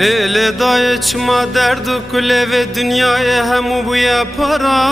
Lele dayı çıma derdu kule ve dünyaya hem bu ya para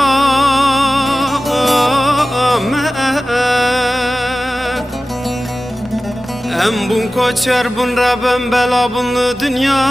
Em bun koçer bun rabem bela bunlu dünya.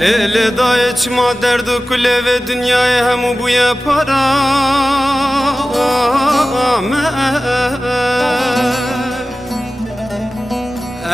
Lele dayı çıma derdu kule ve dünyaya hem bu ya para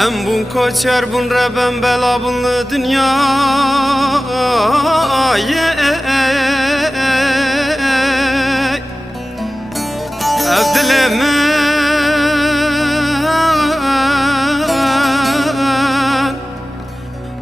Em bun koçer bun reben bela bunlu dünya. Ev dilimi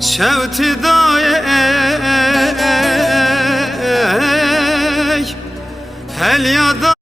Şevti daye Hel ya da